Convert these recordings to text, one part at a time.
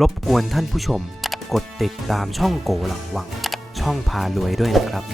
รบกวนท่านผู้ชม กดติดตามช่องโกหลังวัง ช่องพารวยด้วยนะครับ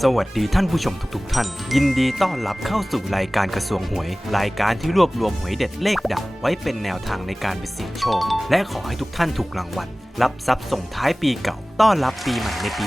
สวัสดีท่านผู้ชมทุกๆทท่าน ยินดีต้อนรับเข้าสู่รายการกระทรวงหวย รายการที่รวบรวมหวยเด็ดเลขดังไว้เป็นแนวทางในการไปเสี่ยงโชค และขอให้ทุกท่านถูกรางวัลรับทรัพย์ส่งท้ายปีเก่า ต้อนรับปีใหม่ในปี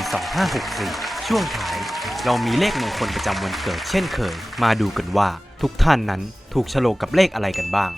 2564 ช่วงท้าย เรามีเลขมงคลประจำวันเกิดเช่นเคย มาดูกันว่าทุกท่านนั้นถูกโฉลกกับเลขอะไรกันบ้าง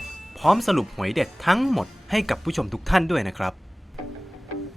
พร้อมสรุปหวยเด็ดทั้งหมดให้กับผู้ชมทุกท่านด้วยนะครับ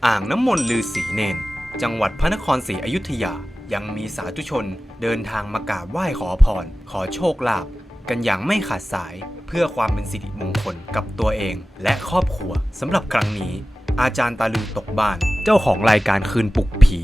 อ่างน้ำมนต์ลือสีเนน จังหวัดพระนครศรีอยุธยา ยังมีสาธุชนเดินทางมากราบไหว้ขอพร ขอโชคลาภกันอย่างไม่ขาดสายเพื่อความเป็นสิริมงคลกับตัวเอง และครอบครัวสำหรับครั้งนี้ อาจารย์ตาลือตกบ้าน เจ้าของรายการคืนปลุกผี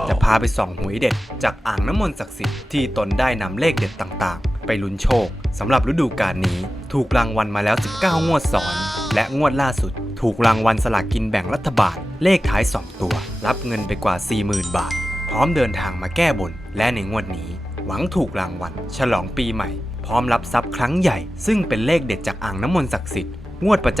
จะพาไปส่องหวยเด็ด จากอ่างน้ำมนต์ศักดิ์สิทธิ์ที่ตนได้นำเลขเด็ดต่างๆ ไปลุ้นโชคสำหรับฤดูกาลนี้ ถูกรางวัลมาแล้ว 19 งวดซ้อน และงวดล่าสุด ถูกรางวัลสลากกินแบ่งรัฐบาล เลขท้าย 2 ตัว รับเงินไปกว่า 40,000 บาท พร้อมเดินทางมาแก้บน และในงวดนี้ หวังถูกรางวัลฉลองปีใหม่ พร้อมรับทรัพย์ครั้งใหญ่ ซึ่งเป็นเลขเด็ดจากอ่างน้ำมนต์ศักดิ์สิทธิ์งวดประจ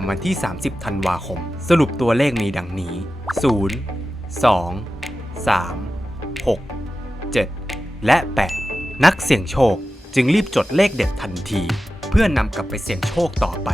ำวันที่ 30 ธันวาคม สรุปตัวเลขมีดังนี้ 0 2 3 6 7 และ 8 นักเสี่ยงโชค จึงรีบจดเลขเด็ดทันที เพื่อนำกลับไปเสี่ยงโชคต่อไป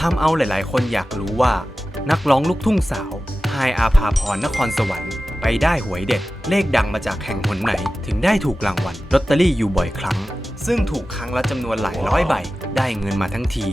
ทำเอาหลายๆ คนอยากรู้ว่า นักร้องลูกทุ่งสาวไฮอาภาพรนครสวรรค์ไปได้หวยเด็ด เลขดังมาจากแห่งหนไหน ถึงได้ถูกรางวัลลอตเตอรี่อยู่บ่อยครั้ง ซึ่งถูกครั้งละจำนวนหลายร้อยใบ ได้เงินมาทั้งที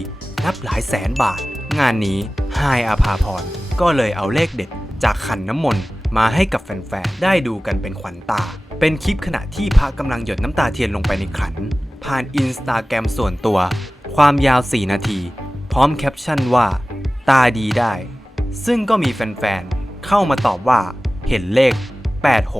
นับหลายแสนบาท งานนี้ไฮอาภาพรก็เลยเอาเลขเด็ด จากขันน้ำมนต์มาให้กับแฟน ๆ ได้ดูกันเป็นขวัญตา เป็นคลิปขณะที่พระกำลังหยดน้ำตาเทียนลงไปในขัน ผ่านอินสตาแกรมส่วนตัว ความยาว 4 นาที พร้อมแคปชั่นว่า ตาดีได้ ซึ่งก็มีแฟนๆ เข้ามาตอบว่า เห็นเลข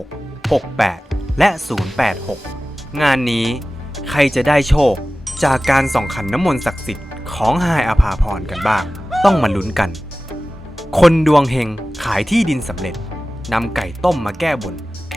86 68 และ 086 งานนี้ใครจะได้โชค จากการส่องขันน้ำมนต์ศักดิ์สิทธิ์ของไฮายอภาพรกันบ้าง ต้องมาลุ้นกัน คนดวงเฮงขายที่ดินสำเร็จนำไก่ต้มมาแก้บน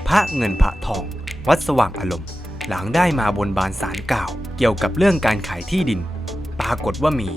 พระเงินพระ ทอง วัดสว่างอารมณ์ หลังได้มาบนบานสารกล่าว เกี่ยวกับเรื่องการขายที่ดิน ปรากฏว่ามี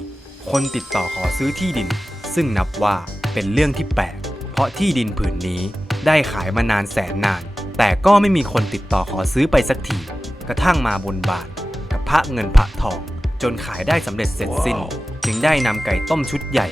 คนติดต่อขอซื้อที่ดิน ซึ่งนับว่าเป็นเรื่องที่แปลก เพราะที่ดินผืนนี้ได้ขายมานานแสนนาน แต่ก็ไม่มีคนติดต่อขอซื้อไปสักที กระทั่งมาบนบานกับพระเงินพระทอง จนขายได้สำเร็จเสร็จสิ้น จึงได้นำไก่ต้มชุดใหญ่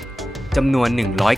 จำนวน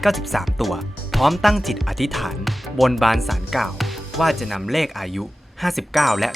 193 ตัว พร้อมตั้งจิตอธิษฐาน บนบานสารกล่าว ว่าจะนำเลขอายุ 59 และ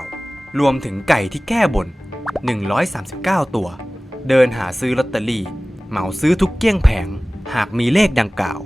29 รวมถึงไก่ที่แก้บน 139 ตัว เดินหาซื้อลอตเตอรี่ เหมาซื้อทุกเกี้ยงแผง หากมีเลขดังกล่าว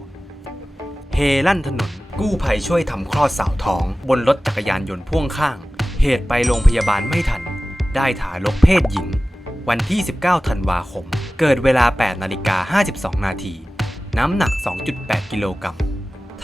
เฮลั่นถนน กู้ภัยช่วยทำคลอดสาวท้อง บนรถจักรยานยนต์พ่วงข้าง เหตุไปโรงพยาบาลไม่ทัน ได้ถารกเพศหญิง วันที่ 19 ธันวาคม เกิดเวลา 8 นาฬิกา 52 นาที น้ำหนัก 2.8 กิโลกรัม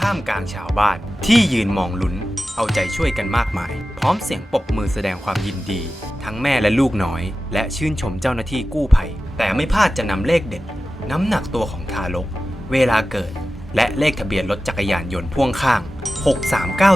ท่ามกลางชาวบ้าน ที่ยืนมองลุ้น เอาใจช่วยกันมากมาย พร้อมเสียงปรบมือแสดงความยินดี ทั้งแม่และลูกน้อย และชื่นชมเจ้าหน้าที่กู้ภัย แต่ไม่พลาดจะนำเลขเด็ด น้ำหนักตัวของทารก เวลาเกิด และเลขทะเบียนรถจักรยานยนต์พ่วงข้าง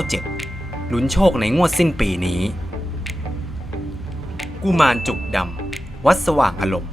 6397 ลุ้นโชคในงวดสิ้นปีนี้ กุมารจุกดำวัดสว่างอารมณ์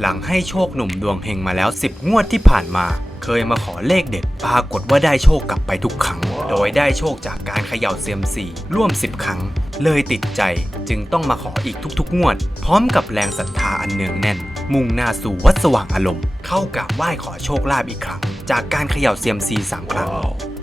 หลังให้โชคหนุ่มดวงเฮงมาแล้ว 10 งวดที่ผ่านมา เคยมาขอเลขเด็ดปรากฏว่าได้โชคกลับไปทุกครั้ง โดยได้โชคจากการเขย่าเซียมซีร่วม 10 ครั้ง เลยติดใจจึงต้องมาขออีกทุกๆ งวด พร้อมกับแรงศรัทธาอันเนืองแน่น มุ่งหน้าสู่วัดสว่างอารมณ์ เข้ากราบไหว้ขอโชคลาภอีกครั้ง จากการเขย่าเซียมซีสามครั้ง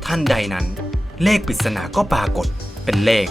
ท่านใดนั้น เลขปริศนาก็ปรากฏ เป็นเลข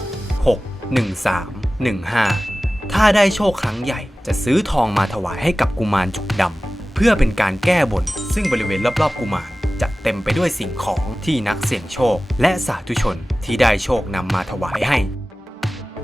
6 1 3 1 5 ถ้าได้โชคครั้งใหญ่จะซื้อทองมาถวายให้กับกุมารจุกดำ เพื่อเป็นการแก้บน ซึ่งบริเวณรอบๆกุมารจะเต็มไปด้วยสิ่งของที่นักเสี่ยงโชค และสาธุชนที่ได้โชคนำมาถวายให้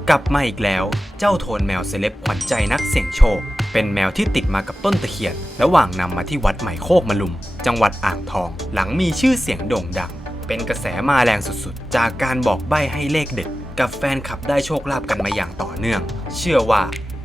กลับมาอีกแล้ว เจ้าโทนแมวเซเลบขวัญใจนักเสี่ยงโชค เป็นแมวที่ติดมากับต้นตะเคียน ระหว่างนำมาที่วัดใหม่โคกมะลุม จังหวัดอ่างทอง หลังมีชื่อเสียงโด่งดัง เป็นกระแสมาแรงสุดๆ จากการบอกใบ้ให้เลขเด็ด กับแฟนคลับได้โชคลาภกันมาอย่างต่อเนื่อง เชื่อว่า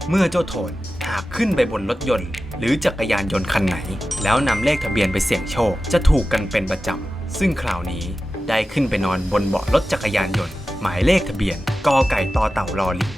เมื่อเจ้าโทนหากขึ้นไปบนรถยนต์ หรือจักรยานยนต์คันไหน แล้วนำเลขทะเบียนไปเสี่ยงโชค จะถูกกันเป็นประจำ ซึ่งคราวนี้ได้ขึ้นไปนอนบนเบาะรถจักรยานยนต์ หมายเลขทะเบียนกอไก่ต่อเต่ารอลิง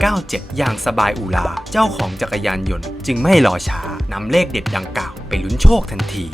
897 อย่างสบายอุลา เจ้าของจักรยานยนต์ จึงไม่รอช้านำเลขเด็ดดังกล่าวไปลุ้นโชคทันที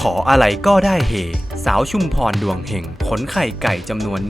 ขออะไรก็ได้เฮ สาวชุมพรดวงเฮงขนไข่ไก่จำนวน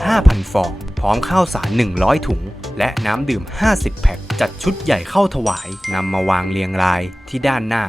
15,000 ฟอง พร้อมข้าวสาร 100 ถุง และน้ำดื่ม 50 แพ็คจัดชุดใหญ่เข้าถวายนำมาวางเรียงรายที่ด้านหน้า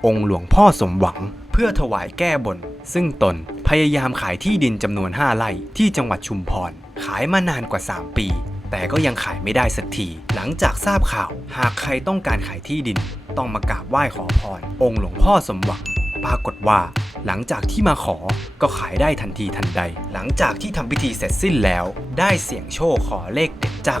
องค์หลวงพ่อสมหวัง เพื่อถวายแก้บน ซึ่งตนพยายามขายที่ดินจำนวน 5 ไร่ที่จังหวัดชุมพร ขายมานานกว่า 3 ปี แต่ก็ยังขายไม่ได้สักที หลังจากทราบข่าว หากใครต้องการขายที่ดิน ต้องมากราบไหว้ขอพรองค์หลวงพ่อสมหวัง ปรากฏว่า หลังจากที่มาขอก็ขายได้ทันทีทันใด หลังจากที่ทำพิธีเสร็จสิ้นแล้ว ได้เสี่ยงโชคขอเลขเด็ดจาก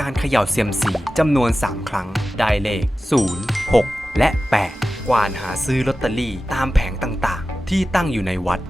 การเขย่าเซียมซีจำนวน 3 ครั้ง ได้เลข 0 6 และ 8 กวานหาซื้อลอตเตอรี่ตามแผงต่างๆ ที่ตั้งอยู่ในวัด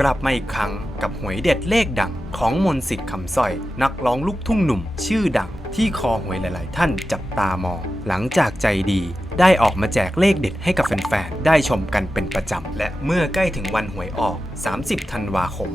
กลับมาอีกครั้งกับหวยเด็ดเลขดังของมนต์สิทธิ์คำสร้อย นักร้องลูกทุ่งหนุ่ม ชื่อดังที่คอหวยหลาย ๆ ท่านจับตามอง หลังจากใจดี ได้ออกมาแจกเลขเด็ดให้กับแฟนๆ ได้ชมกันเป็นประจำ และเมื่อใกล้ถึงวันหวยออก 30 ธันวาคม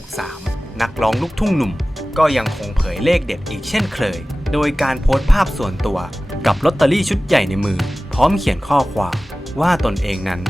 2563 นักร้องลูกทุ่งหนุ่ม ก็ยังคงเผยเลขเด็ดอีกเช่นเคย โดยการโพสต์ภาพส่วนตัว กับลอตเตอรี่ชุดใหญ่ในมือ พร้อมเขียนข้อความว่าตนเองนั้น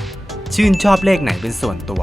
ชื่นชอบเลขไหนเป็นส่วนตัว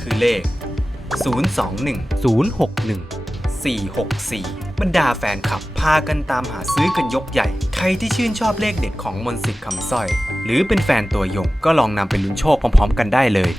คือเลข 021 061 464 บรรดาแฟนคลับพากันตามหาซื้อกันยกใหญ่ ใครที่ชื่นชอบเลขเด็ดของมนสิทธิ์คำสร้อย หรือเป็นแฟนตัวยงก็ลองนำไปลุ้นโชคพร้อมๆ กันได้เลย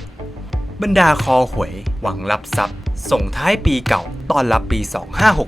บรรดาคอหวย หวังรับทรัพย์ ส่งท้ายปีเก่าต้อนรับปี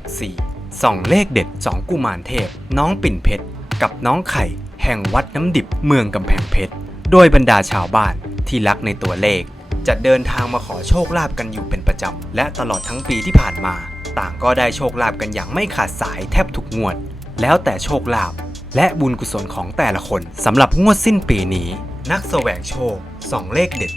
2564ส่องเลขเด็ด 2 กุมารเทพ น้องปิ่นเพชร กับน้องไข่ แห่งวัดน้ำดิบเมืองกำแพงเพชรโดยบรรดาชาวบ้านที่รักในตัวเลขจะเดินทางมาขอโชคลาภกันอยู่เป็นประจำ และตลอดทั้งปีที่ผ่านมา ต่างก็ได้โชคลาภกันอย่างไม่ขาดสายแทบทุกงวด แล้วแต่โชคลาภและบุญกุศลของแต่ละคนสำหรับงวดสิ้นปีนี้ นักแสวงโชคส่องเลขเด็ด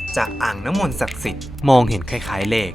จากอ่างน้ำมนต์ศักดิ์สิทธิ์มองเห็นคล้ายๆเลข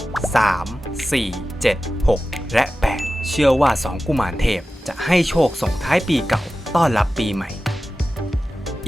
3 4 7 6 และ 8 เชื่อว่า2กุมารเทพจะให้โชคส่งท้ายปีเก่าต้อนรับปีใหม่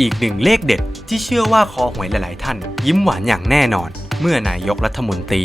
อีกหนึ่งเลขเด็ดที่เชื่อว่าคอหวยหลายๆท่าน ยิ้มหวานอย่างแน่นอน เมื่อนายกรัฐมนตรี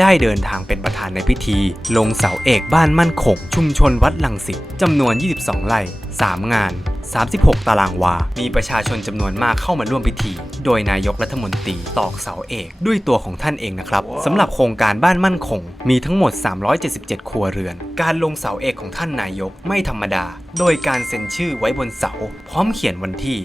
ได้เดินทางเป็นประธานในพิธี ลงเสาเอกบ้านมั่นคงชุมชนวัดลังสิตจำนวน 22 ไร่ 3 งาน 36 ตารางวา มีประชาชนจำนวนมากเข้ามาร่วมพิธี โดยนายกรัฐมนตรีตอกเสาเอกด้วยตัวของท่านเองนะครับสำหรับโครงการบ้านมั่นคง มีทั้งหมด 377 ครัวเรือน การลงเสาเอกของท่านนายกไม่ธรรมดา โดยการเซ็นชื่อไว้บนเสา พร้อมเขียนวันที่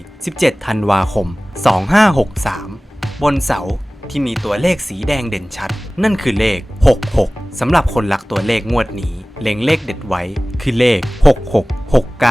17 ธันวาคม 2563 บนเสา ที่มีตัวเลขสีแดงเด่นชัด นั่นคือเลข 66สำหรับคนรักตัวเลขงวดนี้ เล็งเลขเด็ดไว้คือเลข 66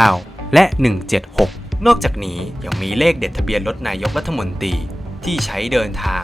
69 และ 176 นอกจากนี้ยังมีเลขเด็ดทะเบียนรถนายกรัฐมนตรีที่ใช้เดินทาง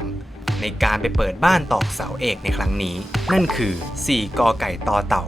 ในการไปเปิดบ้านตอกเสาเอกในครั้งนี้ นั่นคือ 4กอไก่ต่อเต่า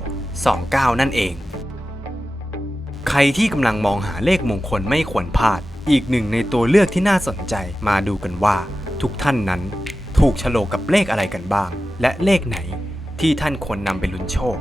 29 นั่นเอง ใครที่กำลังมองหาเลขมงคลไม่ควรพลาดอีกหนึ่งในตัวเลือกที่น่าสนใจมาดูกันว่า ทุกท่านนั้น ถูกโฉลกกับเลขอะไรกันบ้าง และเลขไหนที่ท่านควรนำไปลุ้นโชค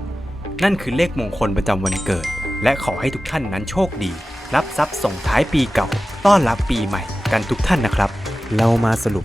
นั่นคือเลขมงคลประจำวันเกิด และขอให้ทุกท่านนั้นโชคดี รับทรัพย์ส่งท้ายปีเก่า ต้อนรับปีใหม่กันทุกท่านนะครับ เรามาสรุป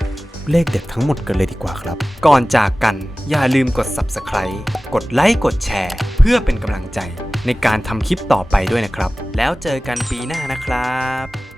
เลขเด็ดทั้งหมดกันเลยดีกว่าครับ ก่อนจากกันอย่าลืมกด subscribe กดไลค์กดแชร์ เพื่อเป็นกำลังใจในการทำคลิปต่อไปด้วยนะครับ แล้วเจอกันปีหน้านะครับ